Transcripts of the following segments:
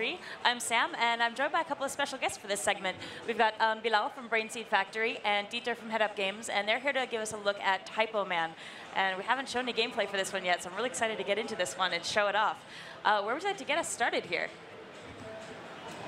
Factory. I'm Sam, and I'm joined by a couple of special guests for this segment. We've got um, Bilal from Brainseed Factory and Dieter from Headup Games, and they're here to give us a look at Typoman. And we haven't shown any gameplay for this one yet, so I'm really excited to get into this one and show it off. Uh, where would you like to get us started here?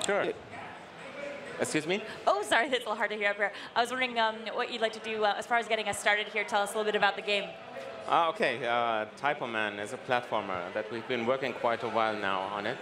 Sure. Excuse me? Oh, sorry, it's a little hard to hear up here. I was wondering um, what you'd like to do uh, as far as getting us started here. Tell us a little bit about the game. Ah, okay. Uh, Typoman is a platformer that we've been working quite a while now on it.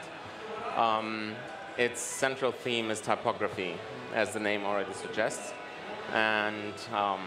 Um, its central theme is typography, as the name already suggests. And um,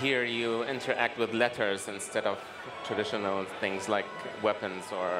here you interact with letters instead of traditional things like weapons or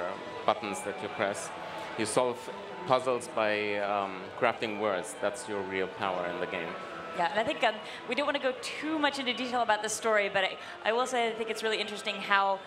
buttons that you press. You solve puzzles by um, crafting words. That's your real power in the game. Yeah, and I think um, we don't want to go too much into detail about the story, but I, I will say I think it's really interesting how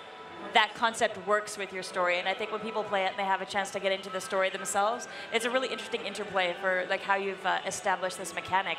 that concept works with your story. And I think when people play it and they have a chance to get into the story themselves, it's a really interesting interplay for like how you've uh, established this mechanic.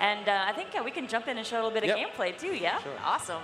And uh, I think uh, we can jump in and show a little bit yep. of gameplay too, yeah? Sure. Awesome.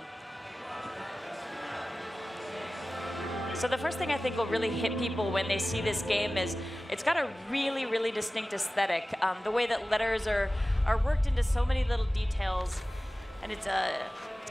So the first thing I think will really hit people when they see this game is it's got a really, really distinct aesthetic. Um, the way that letters are, are worked into so many little details. And it's a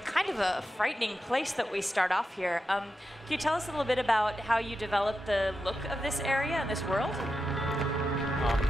kind of a frightening place that we start off here. Um, can you tell us a little bit about how you developed the look of this area and this world? Um,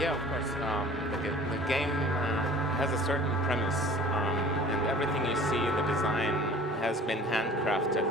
yeah, of course. Um, the, the, game uh, has a certain premise, um, and everything you see, the design has been handcrafted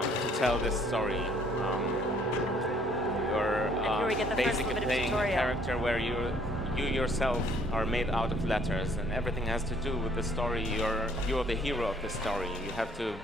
to tell this story. Um, you're uh, basically playing a character where you you yourself are made out of letters, and everything has to do with the story. You're you're the hero of the story. You have to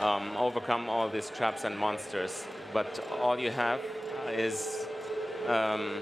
um, overcome all these traps and monsters, but all you have is um,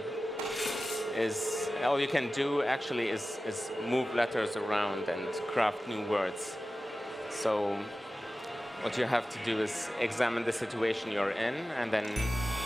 is all you can do actually is is move letters around and craft new words. So what you have to do is examine the situation you're in and then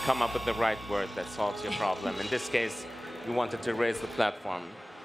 come up with the right word that solves your problem. in this case, you wanted to raise the platform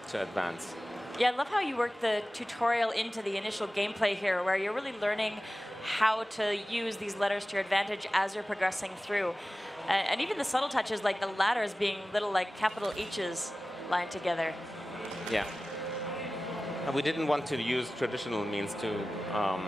to advance. Yeah, I love how you work the tutorial into the initial gameplay here, where you're really learning how to use these letters to your advantage as you're progressing through. Uh, and even the subtle touches, like the ladders being little like capital H's lined together. Yeah. We didn't want to use traditional means to um,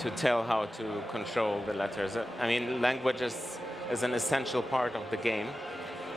to tell how to control the letters. I mean, language is, is an essential part of the game,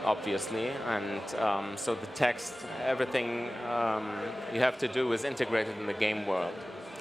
obviously, and um, so the text, everything um, you have to do is integrated in the game world.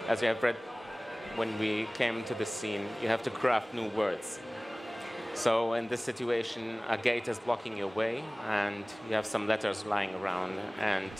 As you have read when we came to the scene, you have to craft new words. So in this situation, a gate is blocking your way, and you have some letters lying around. And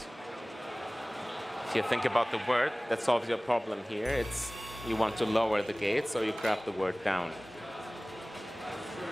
if you think about the word that solves your problem here, it's you want to lower the gate, so you craft the word down.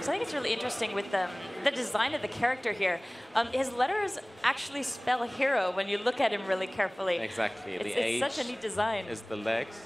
So I think it's really interesting with the, the design of the character here. Um, his letters actually spell hero when you look at him really carefully. Exactly. It's, the it's H such a neat design. is the legs,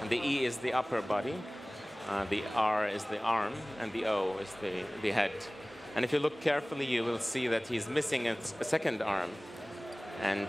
and the E is the upper body, uh, the R is the arm, and the O is the, the head. And if you look carefully, you will see that he's missing a, a second arm. And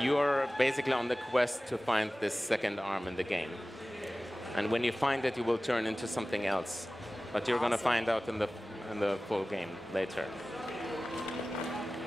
you're basically on the quest to find this second arm in the game. And when you find it, you will turn into something else. But you're awesome. going to find out in the, in the full game later.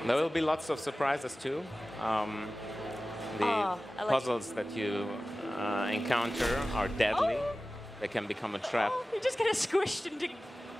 There will be lots of surprises too. Um, the oh, like puzzles that you uh, encounter are deadly. Oh. They can become a trap. Oh, you just get squished into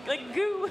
like goo.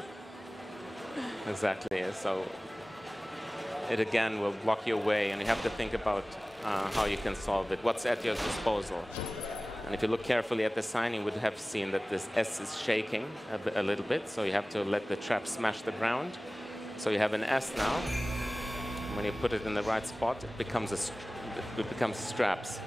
Exactly. So it again will block your way, and you have to think about uh, how you can solve it, what's at your disposal. And if you look carefully at the sign, you would have seen that this S is shaking a, a little bit, so you have to let the trap smash the ground. So you have an S now. When you put it in the right spot, it becomes, a it becomes straps.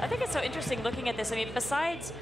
I think it's so interesting looking at this. I mean, besides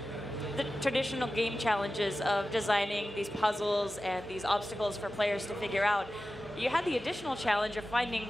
the traditional game challenges of designing these puzzles and these obstacles for players to figure out, you had the additional challenge of finding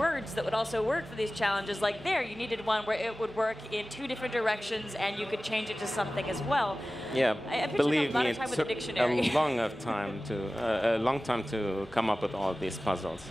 words that would also work for these challenges. Like there, you needed one where it would work in two different directions and you could change it to something as well. Yeah, I, I believe me, it took a long of time to uh, a long time to come up with all these puzzles.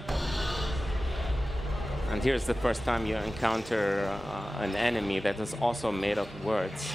And here's the first time you encounter uh, an enemy that is also made of words.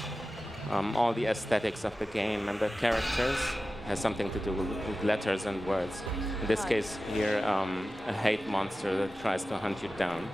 Um, all the aesthetics of the game and the characters has something to do with, with letters and words. In this case here, um, a hate monster that tries to hunt you down,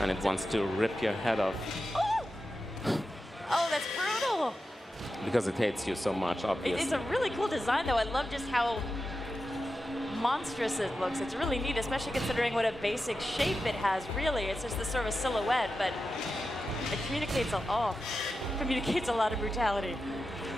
and it wants to rip your head off Oh, oh that's brutal. because it hates you so much, obviously. It's a really cool design, though. I love just how monstrous it looks. It's really neat, especially considering what a basic shape it has. Really, it's just this sort of silhouette, but it communicates a oh, communicates a lot of brutality.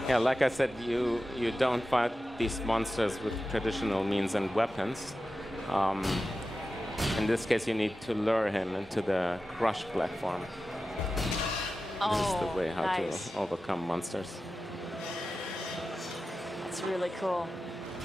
Yeah, like I said, you, you don't fight these monsters with traditional means and weapons. Um, in this case, you need to lure him into the crush platform. Oh, this is the way how nice. to overcome monsters. That's really cool.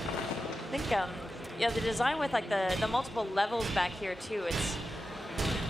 I think um, yeah, the design with like the, the multiple levels back here too. It's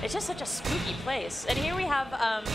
it's just such a spooky place. And here we have um,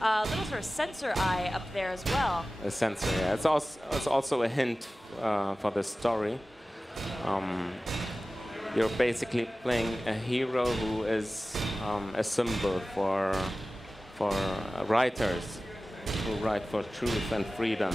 a little sort of sensor eye up there as well. A sensor, yeah. It's also, it's also a hint uh, for the story. Um, you're basically playing a hero who is um, a symbol for, for uh, writers who write for truth and freedom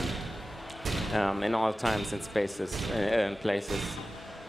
um, in all times and spaces uh, and places,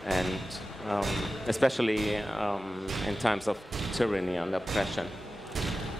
and um, especially um, in times of tyranny and oppression.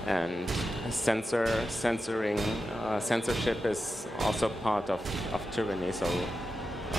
And censor, censoring, uh, censorship is also part of, of tyranny. So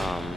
um,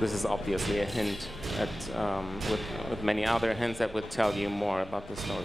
this is obviously a hint at, um, with, with many other hints that would tell you more about the story.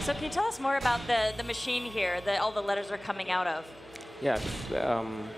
So can you tell us more about the, the machine here that all the letters are coming out of? Yeah, it's, um,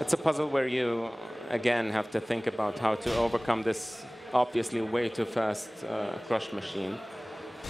it's a puzzle where you again have to think about how to overcome this obviously way too fast uh, crush machine.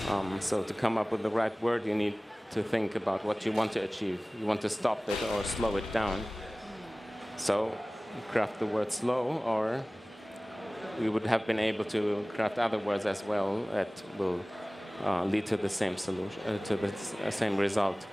Um, so to come up with the right word, you need to think about what you want to achieve. You want to stop it or slow it down. So craft the word slow, or we would have been able to craft other words as well that will uh, lead to the same solution, uh, to the uh, same result,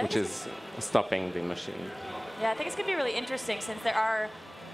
which is stopping the machine. Yeah, I think it's going to be really interesting since there are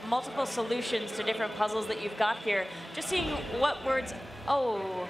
multiple solutions to different puzzles that you've got here. Just seeing what words. Oh,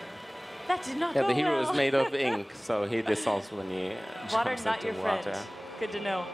that did not Yeah, the hero well. is made of ink, so he dissolves when he Water, jumps not into your water. friend. Good to know.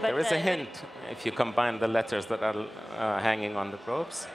But There is a hint. If you combine the letters that are uh, hanging on the ropes,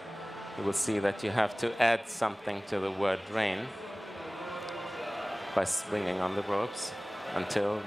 you will see that you have to add something to the word rain by swinging on the ropes until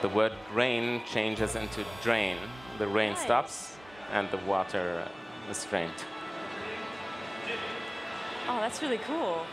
the word rain changes into drain. The rain Nice. stops and the water is drained. Oh, that's really cool.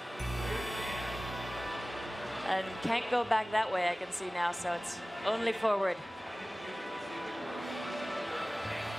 And can't go back that way, I can see now, so it's only forward.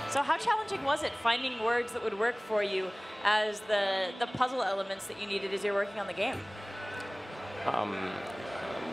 So how challenging was it finding words that would work for you as the, the puzzle elements that you needed as you're working on the game?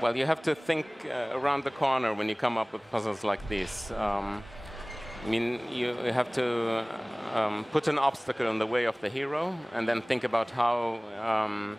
Well, you have to think uh, around the corner when you come up with puzzles like these. Um, I mean, you have to um, put an obstacle in the way of the hero and then think about how um,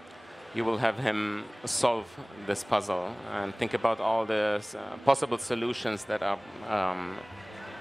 you will have him solve this puzzle and think about all the uh, possible solutions that are um,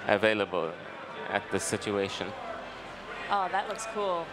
available at this situation. Oh, that looks cool.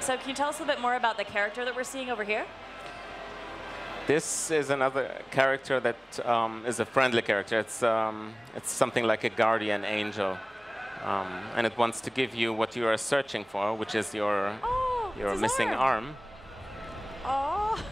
So can you tell us a little bit more about the character that we're seeing over here? This is another character that um, is a friendly character. It's, um, it's something like a guardian angel. Um, and it wants to give you what you are searching for, which is your, Oh, your missing arm. Oh.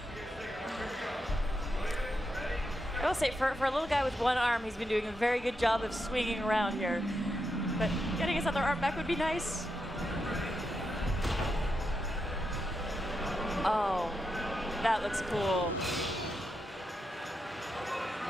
I will say, for, for a little guy with one arm, he's been doing a very good job of swinging around here. But getting his other arm back would be nice. Oh, that looks cool.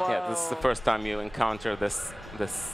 Yeah, this is the first time you encounter this, this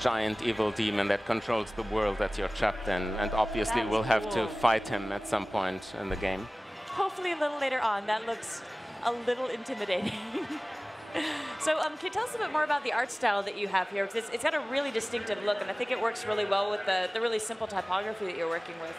giant evil demon that controls the world that you're trapped in. And obviously, we'll have to fight him at some point in the game. Hopefully a little later on. That looks a little intimidating. so um, can you tell us a bit more about the art style that you have here? Because it's, it's got a really distinctive look, and I think it works really well with the, the really simple typography that you're working with.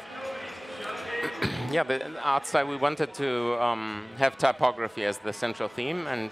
Yeah, the art style, we wanted to um, have typography as the central theme, and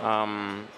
um,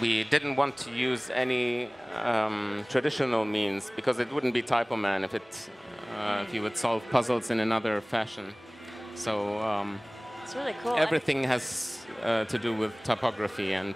we didn't want to use any um, traditional means because it wouldn't be Typoman if, it, uh, if you would solve puzzles in another fashion. So um, It's really cool. Everything has uh, to do with typography, and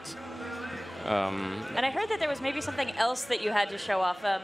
um, And I heard that there was maybe something else that you had to show off. Um,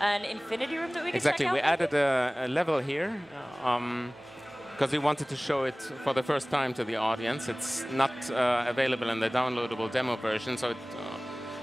an infinity room that we can Exactly. We added a, a level here because we wanted to show it for the first time to the audience. It's not uh, available in the downloadable demo version, so it,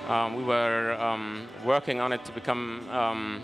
uh, um, we were um, working on it to become um,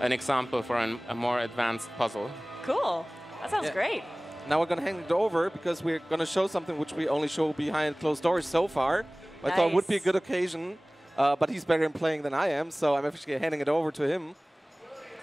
an example for an, a more advanced puzzle. Cool. That sounds Yeah. great. Now we're going to hand it over because we're going to show something which we only show behind closed doors so far. I thought it would be a good occasion, uh, but he's better in playing than I am, so I'm actually handing it over to him.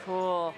Cool.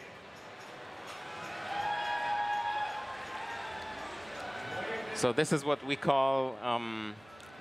So this is what we call um,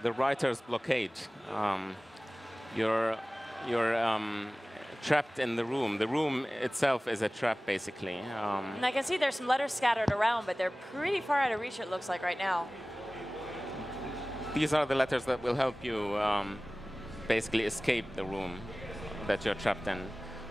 the writer's blockade. Um, you're you're um, trapped in the room. The room itself is a trap, basically. Um, And I can see there's some letters scattered around, but they're pretty far out of reach, it looks like right now. these are the letters that will help you um, basically escape the room that you're trapped in.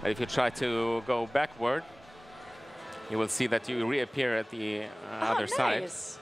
But if you try to go backward, you will see that you reappear at the uh, Oh, other side. nice.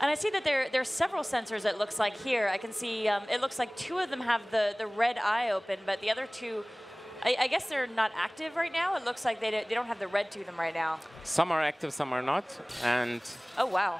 And I see that there there are several sensors. It looks like here. I can see. Um, it looks like two of them have the the red eye open, but the other two, I, I guess they're not active right now. It looks like they don't, they don't have the red to them right now. Some are active, some are not. And Oh wow.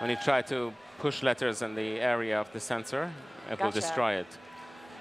when you try to push letters in the area of the sensor, it will destroy it.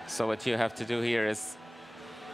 So what you have to do here is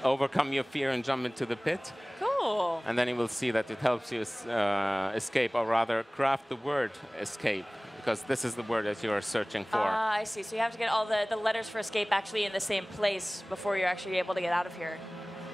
overcome your fear and jump into the pit. Cool. And then you will see that it helps you uh, escape, or rather craft the word escape, because this is the word that you are searching for. Ah, I see. So you have to get all the, the letters for escape actually in the same place before you're actually able to get out of here.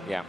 Yeah.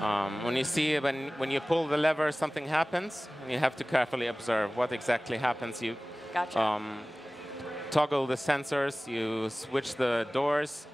Um, when you see, when, when you pull the lever, something happens, and you have to carefully observe what exactly happens. You Gotcha. um, toggle the sensors, you switch the doors,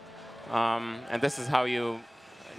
um, and this is how you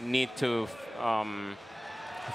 need to um,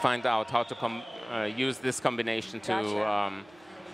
find out how to com- uh, use this combination to Gotcha.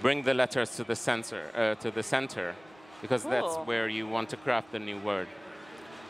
Bring the letters to the sensor uh, to the center, because that's where you want to craft the new word.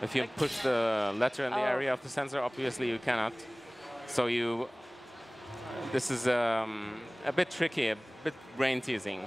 If you push the letter in the Oh. area of the sensor, obviously you cannot. So you, this is um, a bit tricky, a bit brain teasing.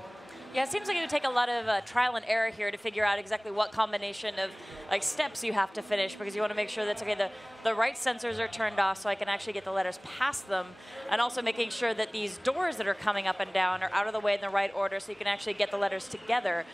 Yeah, it seems like it would take a lot of uh, trial and error here to figure out exactly what combination of like steps you have to finish because you want to make sure that's okay. The the right sensors are turned off so I can actually get the letters past them, and also making sure that these doors that are coming up and down are out of the way in the right order so you can actually get the letters together.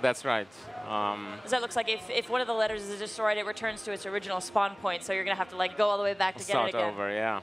That's right. Um, Because that looks like if, if one of the letters is destroyed, it returns to its original spawn point. So you're gonna have to like go all the way back to get start it again. over, yeah.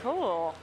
Cool.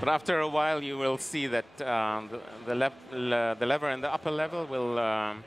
But after a while, you will see that um, the, the, lev- le- the lever in the upper level will um,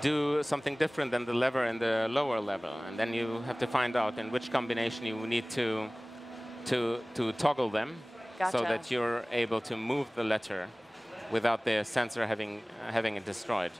do something different than the lever in the lower level. And then you have to find out in which combination you need to, to, to toggle them so that you're able to move the letter without the sensor having, having it destroyed.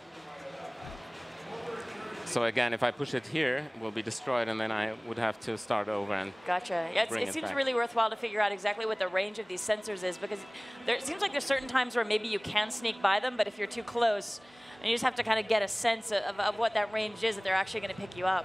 So again, if I push it here, it will be destroyed, and then I would have to start over and Gotcha. Yeah, it it seems back. really worthwhile to figure out exactly what the range of these sensors is because there it seems like there's certain times where maybe you can sneak by them, but if you're too close, and you just have to kind of get a sense of, of what that range is that they're actually going to pick you up.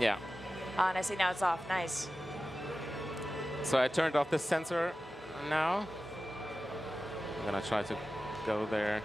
yeah. Ah, and I see now it's off. Nice. So I turned off the sensor now. I'm gonna try to go there.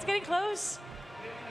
It's getting close.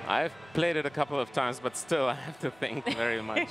I've played it a couple of times, but still I have to think very much.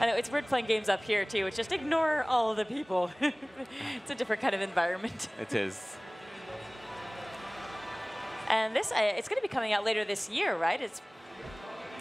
I know it's weird playing games up here too. It's just ignore all of the people. it's a different kind of environment. it is. And this, uh, it's going to be coming out later this year, right? It's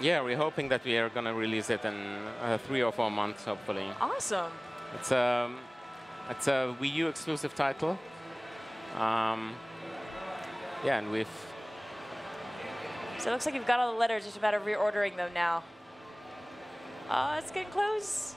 Yeah, we're hoping that we are gonna release it in uh, three or four months, hopefully. awesome. It's a, it's a Wii U exclusive title. Um, yeah, and we've So it looks like you've got all the letters, just a matter of reordering them now. Oh, it's getting close.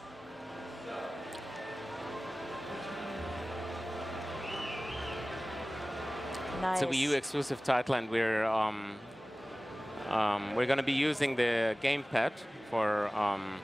Nice. It's a Wii U exclusive title, and we're um, um, we're going to be using the gamepad for um,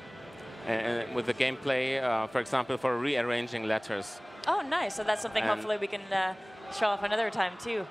with the gameplay, uh, for example, for rearranging letters. oh, nice. So that's something And- hopefully we can uh, show off another time too.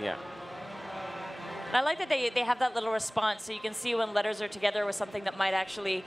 Yeah, And I like that they, they have that little response so you can see when letters are together with something that might actually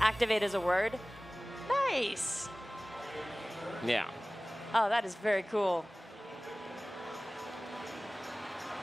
activate as a word. Nice. yeah. Oh, that is very cool.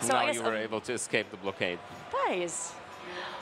So now I guess you were um, able to escape the blockade. Nice.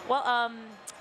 Well, um,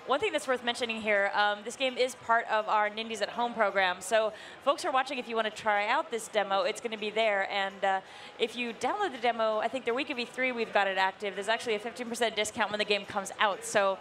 one thing that's worth mentioning here, um, this game is part of our Nindies at Home program. So folks are watching, if you want to try out this demo, it's going to be there. And uh, if you download the demo, I think the week of E3 we've got it active. There's actually a 15% discount when the game comes out. So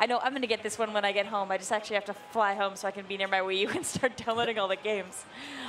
I know I'm going to get this one when I get home. I just actually have to fly home so I can be near my Wii U and start downloading all the games.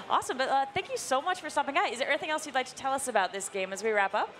Awesome. But uh, thank you so much for stopping by. Is there anything else you'd like to tell us about this game as we wrap up?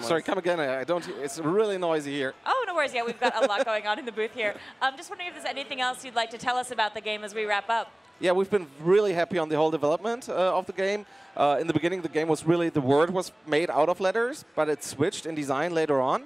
Sorry, come again. I don't. It's really noisy here. Oh, no worries. Yeah, we've got a lot going on in the booth here. I'm just wondering if there's anything else you'd like to tell us about the game as we wrap up. Yeah, we've been really happy on the whole development uh, of the game. Uh, in the beginning, the game was really the word was made out of letters, but it switched in design later on,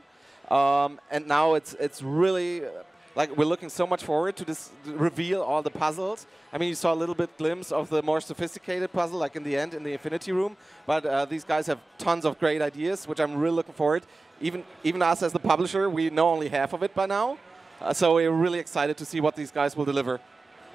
um, and now it's it's really uh, like we're looking so much forward to this reveal all the puzzles. I mean, you saw a little bit glimpse of the more sophisticated puzzle, like in the end in the Infinity Room. But uh, these guys have tons of great ideas, which I'm really looking forward. Even even us as the publisher, we know only half of it by now, uh, so we're really excited to see what these guys will deliver.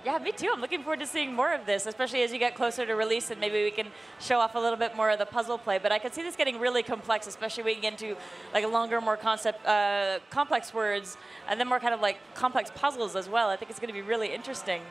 Yeah, me too. I'm looking forward to seeing more of this, especially as you get closer to release and maybe we can show off a little bit more of the puzzle play. But I could see this getting really complex, especially when we get into like longer, more concept, uh, complex words, and then more kind of like complex puzzles as well. I think it's going to be really interesting.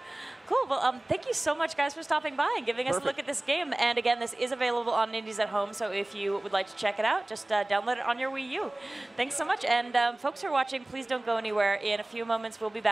Cool. Well, um, thank you so much, guys, for stopping by and giving us a look at this game. And again, this is available on Nindies at Home, so if you would like to check it out, just uh, download it on your Wii U. Thanks so much. And um, folks who are watching, please don't go anywhere. In a few moments, we'll be back.